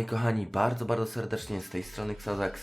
moi kochani, bardzo, bardzo serdecznie z tej strony Xazax,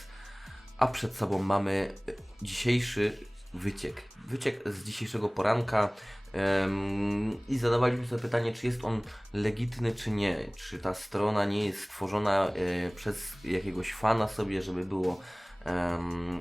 a przed sobą mamy e, dzisiejszy wyciek. Wyciek z dzisiejszego poranka em, i zadawaliśmy sobie pytanie, czy jest on legitny, czy nie. Czy ta strona nie jest stworzona e, przez jakiegoś fana sobie, żeby było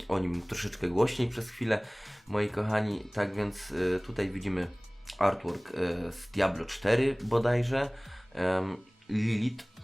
o nim troszeczkę głośniej przez chwilę. Moi kochani, tak więc e, tutaj widzimy artwork z Diablo 4 bodajże. Em, Lilith,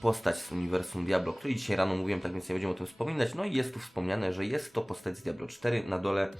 postać z uniwersum Diablo, który dzisiaj rano mówiłem, tak więc nie będziemy o tym wspominać. No i jest tu wspomniane, że jest to postać z Diablo 4. Na dole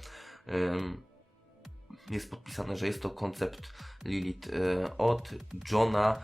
em, jest podpisane, że jest to koncept Lilith e, od Johna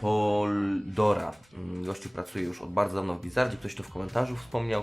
Poldora. Mm, Gościu pracuje już od bardzo dawno w Blizzardzie, ktoś to w komentarzu wspomniał.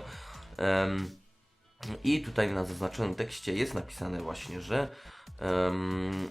Em, I tutaj na zaznaczonym tekście jest napisane właśnie, że em,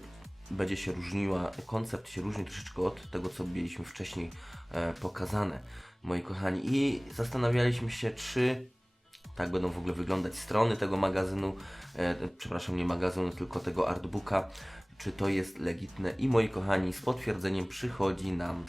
będzie się różniła, koncept się różni troszeczkę od tego, co mieliśmy wcześniej pokazane, moi kochani. I zastanawialiśmy się, czy tak będą w ogóle wyglądać strony tego magazynu, e, przepraszam, nie magazynu, tylko tego artbooka, czy to jest legitne. I moi kochani, z potwierdzeniem przychodzi nam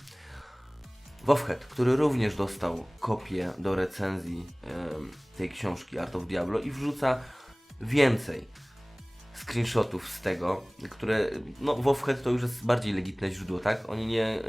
Wowhead, który również dostał kopię do recenzji em, tej książki Art of Diablo i wrzuca więcej screenshotów z tego, które, no Wowhead to już jest bardziej legitne źródło, tak? Oni nie, e,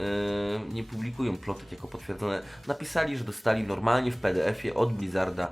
nie publikują plotek jako potwierdzone. Napisali, że dostali normalnie w PDF-ie od Blizzarda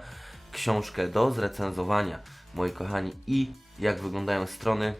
książkę do zrecenzowania, moi kochani. I jak wyglądają strony?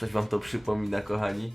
Coś Wam to przypomina, kochani?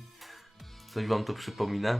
Coś Wam to przypomina?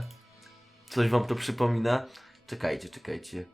Coś Wam to przypomina? Czekajcie, czekajcie.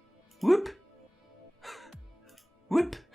Łyp! Łyp!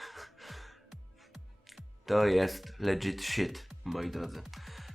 To jest legit shit, moi drodzy.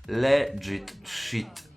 Legit shit.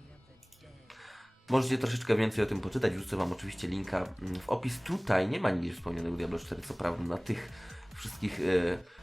Możecie troszeczkę więcej o tym poczytać. Wrzucę Wam oczywiście linka w opis. Tutaj nie ma nigdzie wspomnianego Diablo 4, co prawda, na tych wszystkich e,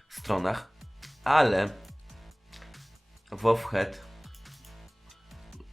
stronach, ale Wowhead,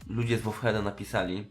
ludzie z Wowheada napisali,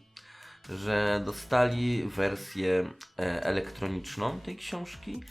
że dostali wersję e, elektroniczną tej książki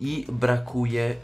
i brakuje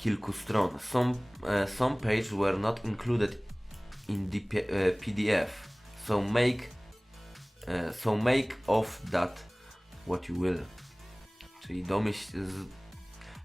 kilku stron. Some, some pages were not included in the PDF. So make uh, so make of that what you will. Czyli domyśl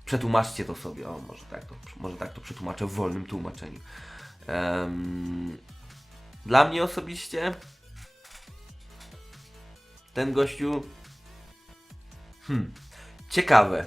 przetłumaczcie to sobie. O, może tak to, może tak to przetłumaczę w wolnym tłumaczeniu. Em, dla mnie osobiście ten gościu hmm, ciekawe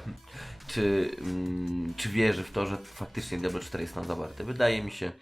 czy, mm, czy wierzy w to, że faktycznie Diablo 4 jest tam zawarte. Wydaje mi się,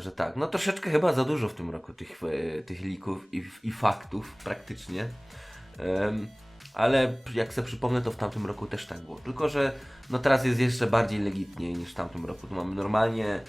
że tak. No troszeczkę chyba za dużo w tym roku tych, e, tych i, i faktów praktycznie. Ale jak sobie przypomnę, to w tamtym roku też tak było. Tylko, że no teraz jest jeszcze bardziej legitnie niż w tamtym roku. Tu mamy normalnie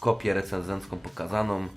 kopię recenzencką pokazaną.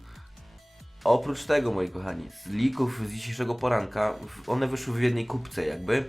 Oprócz tego, moi kochani, z lików z dzisiejszego poranka, one wyszły w jednej kupce jakby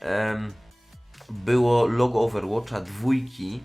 em, było logo Overwatcha dwójki.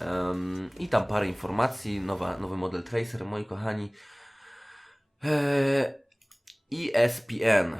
Em, i tam parę informacji, nowa, nowy model Tracer, moi kochani. E, ESPN,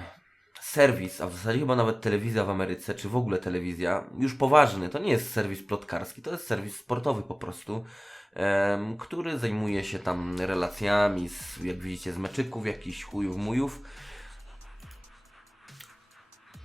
serwis, a w zasadzie chyba nawet telewizja w Ameryce, czy w ogóle telewizja, już poważny, to nie jest serwis plotkarski, to jest serwis sportowy po prostu, który zajmuje się tam relacjami, z, jak widzicie, z meczyków, jakichś chujów, mujów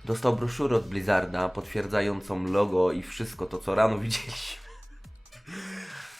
dostał broszurę od Blizzarda potwierdzającą logo i wszystko to, co rano widzieliśmy.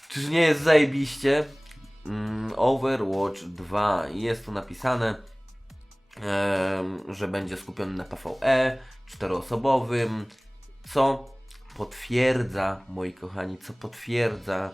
Czyż nie jest zajebiście? Mm, Overwatch 2 i jest tu napisane, że będzie skupiony na PvE, czteroosobowym, co potwierdza, moi kochani, co potwierdza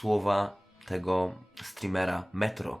słowa tego streamera Metro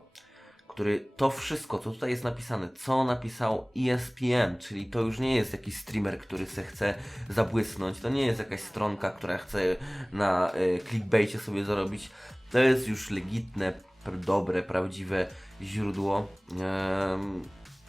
który to wszystko, co tutaj jest napisane, co napisał E ESPN, czyli to już nie jest jakiś streamer, który se chce zabłysnąć, to nie jest jakaś stronka, która chce na y, clickbaicie sobie zarobić, to jest już legitne, dobre, prawdziwe źródło.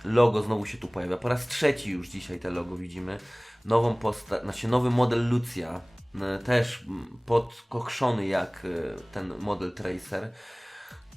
Logo znowu się tu pojawia, po raz trzeci już dzisiaj te logo widzimy, nową postać, znaczy nowy model Lucia, y, też podkokszony jak y, ten model Tracer.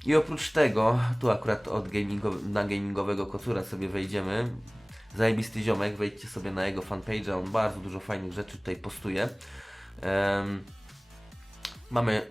I oprócz tego, tu akurat od gamingowe, na gamingowego kocura sobie wejdziemy. Zajebisty ziomek, wejdźcie sobie na jego fanpage'a, on bardzo dużo fajnych rzeczy tutaj postuje. Em, mamy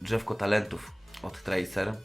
drzewko talentów od Tracer.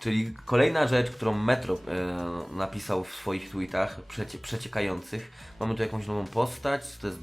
Czyli kolejna rzecz, którą Metro e, napisał w swoich tweetach przecie, przeciekających. Mamy tu jakąś nową postać. To, jest,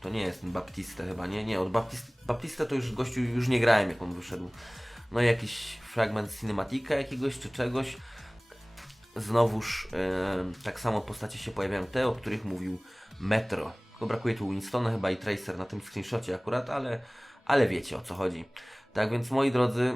to nie jest Baptista chyba, nie? Nie, od Baptist, Baptista to już gościu już nie grałem jak on wyszedł. No jakiś fragment cinematika jakiegoś czy czegoś. Znowuż e, tak samo postacie się pojawiają te, o których mówił Metro. Tylko brakuje tu Winstona chyba i Tracer na tym screenshocie akurat, ale, ale wiecie o co chodzi. Tak więc moi drodzy,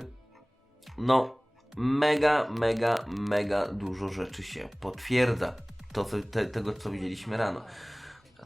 no mega, mega, mega dużo rzeczy się potwierdza. To, co, te, tego, co widzieliśmy rano.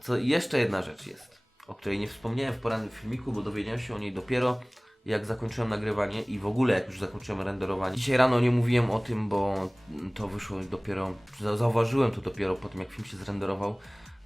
Co jeszcze jedna rzecz jest, o której nie wspomniałem w porannym filmiku, bo dowiedziałem się o niej dopiero jak zakończyłem nagrywanie i w ogóle jak już zakończyłem renderowanie. Dzisiaj rano nie mówiłem o tym, bo to wyszło dopiero, za- zauważyłem to dopiero po tym jak film się zrenderował.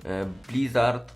E, Blizzard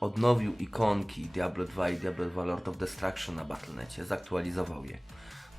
odnowił ikonki Diablo 2 i Diablo 2 Lord of Destruction na Battle.necie, zaktualizował je.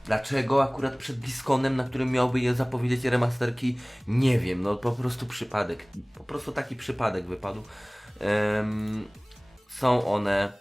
Dlaczego akurat przed BlizzConem, na którym miałby je zapowiedzieć remasterki? Nie wiem, no po prostu przypadek. Po prostu taki przypadek wypadł. Em, są one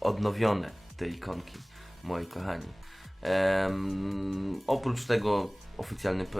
odnowione, te ikonki, moi kochani. Oprócz tego oficjalny p-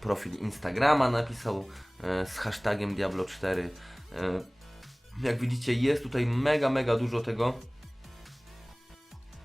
profil Instagrama napisał e, z hashtagiem Diablo 4. E, jak widzicie, jest tutaj mega, mega dużo tego.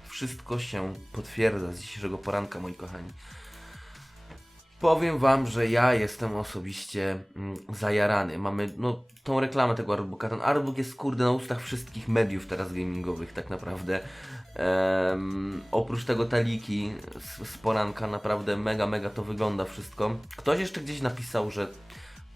Wszystko się potwierdza z dzisiejszego poranka, moi kochani. Powiem wam, że ja jestem osobiście mm, zajarany. Mamy no, tą reklamę tego artbooka. Ten artbook jest kurde na ustach wszystkich mediów teraz gamingowych tak naprawdę. Em, oprócz tego taliki z, z poranka naprawdę mega, mega to wygląda wszystko. Ktoś jeszcze gdzieś napisał, że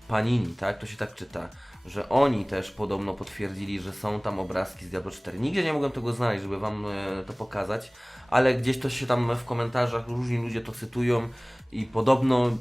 Panini, tak? To się tak czyta, że oni też podobno potwierdzili, że są tam obrazki z Diablo 4. Nigdzie nie mogłem tego znaleźć, żeby wam e, to pokazać, ale gdzieś to się tam w komentarzach różni ludzie to cytują i podobno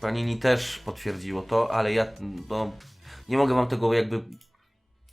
Panini też potwierdziło to, ale ja no, nie mogę wam tego jakby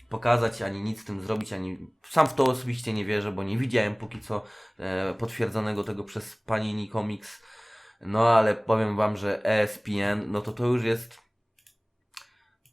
pokazać, ani nic z tym zrobić, ani sam w to osobiście nie wierzę, bo nie widziałem póki co e, potwierdzonego tego przez Panini Comics. No ale powiem wam, że ESPN, no to to już jest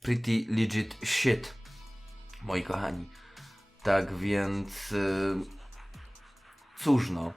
pretty legit shit, moi kochani. Tak więc y, cóż no.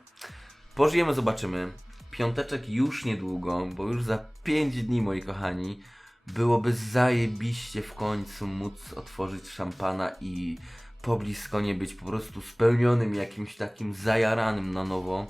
Pożyjemy, zobaczymy. Piąteczek już niedługo, bo już za 5 dni, moi kochani. Byłoby zajebiście w końcu móc otworzyć szampana i po bliskonie być po prostu spełnionym jakimś takim zajaranym na nowo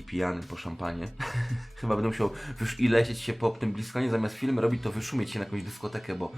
i pijanym po szampanie. Chyba będę musiał już i lecieć się po tym bliskonie, zamiast film robić to wyszumieć się na jakąś dyskotekę, bo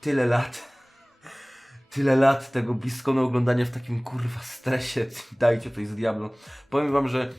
tyle lat, tyle lat tego bliskonu oglądania w takim kurwa stresie, dajcie coś z Diablo. Powiem wam, że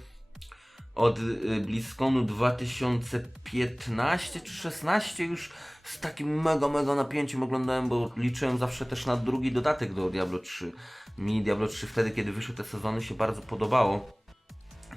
od y, bliskonu 2015 czy 16 już z takim mega, mega napięciem oglądałem, bo liczyłem zawsze też na drugi dodatek do Diablo 3. Mi Diablo 3 wtedy, kiedy wyszły te sezony się bardzo podobało.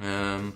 Em,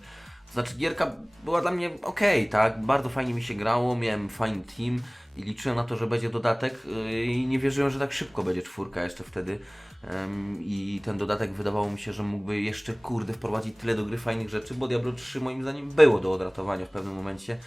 to znaczy gierka była dla mnie ok, tak? Bardzo fajnie mi się grało, miałem fajny team i liczyłem na to, że będzie dodatek yy, i nie wierzyłem, że tak szybko będzie czwórka jeszcze wtedy. Em, I ten dodatek wydawało mi się, że mógłby jeszcze kurde wprowadzić tyle do gry fajnych rzeczy, bo Diablo 3 moim zdaniem było do odratowania w pewnym momencie.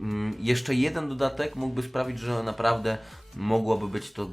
Mm, Jeszcze jeden dodatek mógłby sprawić, że naprawdę mogłoby być to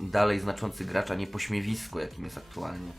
dalej znaczący gracz, a nie pośmiewisko, jakim jest aktualnie.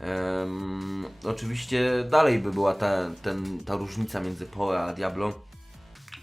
Em, oczywiście dalej by była ta, ten, ta różnica między Poe a Diablo.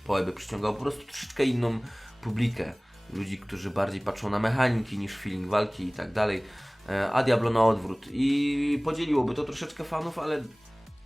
Poe by przyciągał po prostu troszeczkę inną publikę. Ludzi, którzy bardziej patrzą na mechaniki niż feeling walki i tak dalej. E, A Diablo na odwrót. I podzieliłoby to troszeczkę fanów, ale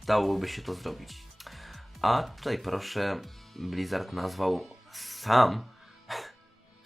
dałoby się to zrobić. A tutaj proszę, Blizzard nazwał sam,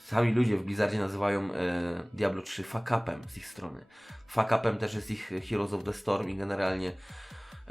sami ludzie w Blizzardzie nazywają e, Diablo 3 fuck upem z ich strony. Fuck upem też jest ich Heroes of the Storm i generalnie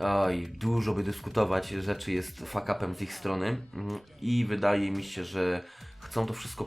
oj, dużo by dyskutować, rzeczy jest fuck upem z ich strony. Mm, i wydaje mi się, że chcą to wszystko,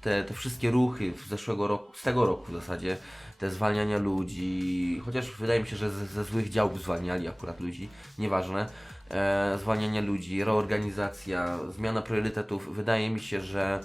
te, te wszystkie ruchy z zeszłego roku, z tego roku w zasadzie, te zwalniania ludzi, chociaż wydaje mi się, że ze, ze złych działów zwalniali akurat ludzi, nieważne, e, zwalniania ludzi, reorganizacja, zmiana priorytetów, wydaje mi się, że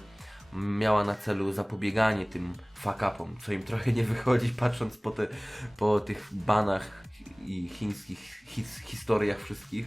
miała na celu zapobieganie tym fuck-upom, co im trochę nie wychodzi, patrząc po, te, po tych banach i chińskich his, historiach wszystkich.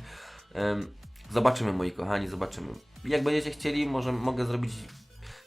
Zobaczymy, moi kochani, zobaczymy. Jak będziecie chcieli, może mogę zrobić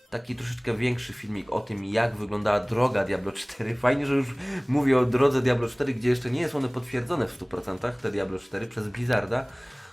taki troszeczkę większy filmik o tym, jak wyglądała droga Diablo 4. Fajnie, że już mówię o drodze Diablo 4, gdzie jeszcze nie jest one potwierdzone w 100%, te Diablo 4 przez Blizzarda.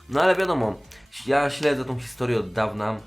No ale wiadomo, ja śledzę tą historię od dawna,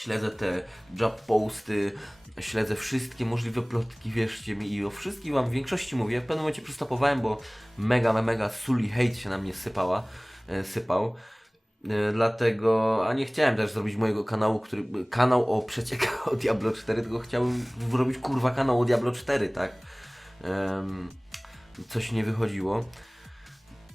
śledzę te job posty, śledzę wszystkie możliwe plotki, wierzcie mi i o wszystkich wam w większości mówię. W pewnym momencie przystopowałem, bo mega, mega sully hate się na mnie sypała, e, sypał. E, Dlatego, a nie chciałem też zrobić mojego kanału, który, kanał o przeciekach o Diablo 4, tylko chciałem zrobić kurwa kanał o Diablo 4, tak? Coś nie wychodziło.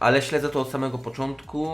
Ale śledzę to od samego początku.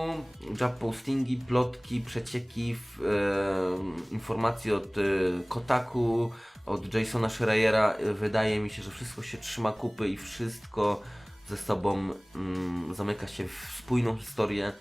Job postingi, plotki, przecieki, e, informacje od e, Kotaku, od Jasona Schreiera. Wydaje mi się, że wszystko się trzyma kupy i wszystko ze sobą mm, zamyka się w spójną historię.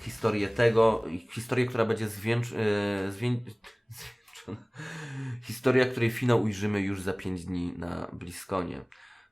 Historię tego, historię, która będzie zwieńcz, e, zwię. Historia, której finał ujrzymy już za 5 dni na Bliskonie.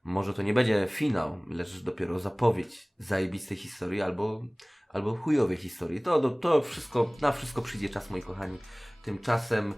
Może to nie będzie finał, lecz dopiero zapowiedź zajebistej historii albo, albo chujowej historii. To, to, wszystko, na wszystko przyjdzie czas, moi kochani. Tymczasem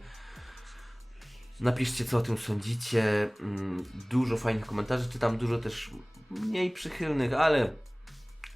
napiszcie, co o tym sądzicie. Mm, Dużo fajnych komentarzy, czytam dużo też mniej przychylnych, ale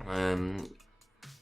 em,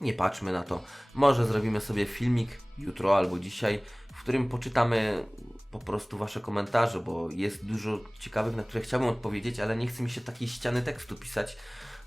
nie patrzmy na to. Może zrobimy sobie filmik jutro albo dzisiaj, w którym poczytamy po prostu Wasze komentarze, bo jest dużo ciekawych, na które chciałbym odpowiedzieć, ale nie chce mi się takiej ściany tekstu pisać.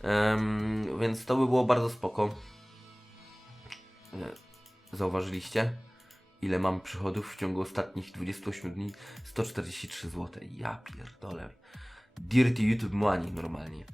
Em, więc to by było bardzo spoko. E, Zauważyliście? Ile mam przychodów w ciągu ostatnich 28 dni? 143 zł. Ja pierdolę. Dirty YouTube money normalnie.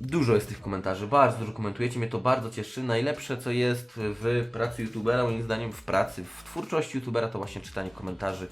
Dużo jest tych komentarzy, bardzo dużo komentujecie, mnie to bardzo cieszy. Najlepsze co jest w pracy youtubera, moim zdaniem w pracy, w twórczości youtubera to właśnie czytanie komentarzy.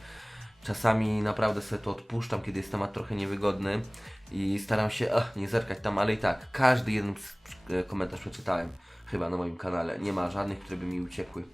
Czasami naprawdę sobie to odpuszczam, kiedy jest temat trochę niewygodny i staram się ach, nie zerkać tam, ale i tak, każdy jeden e, komentarz przeczytałem chyba na moim kanale. Nie ma żadnych, które by mi uciekły.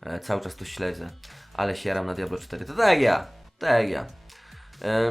E, cały czas to śledzę, ale się na Diablo 4. To tak ja, tak ja.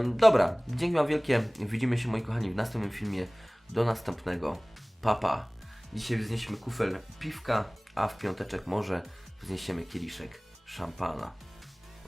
Dobra, dzięki Wam wielkie. Widzimy się moi kochani w następnym filmie. Do następnego. Papa. Dzisiaj wzniesiemy kufel piwka, a w piąteczek może wzniesiemy kieliszek szampana.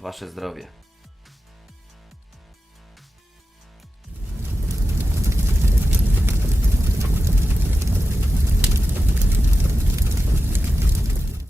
Wasze zdrowie.